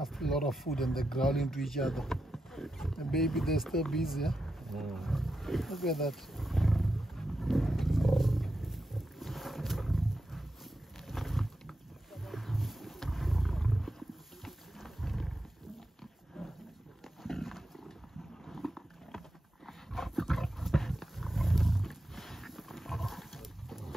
after a lot of food and the growling to each other. And baby, they're still busy. Yeah? Look at that.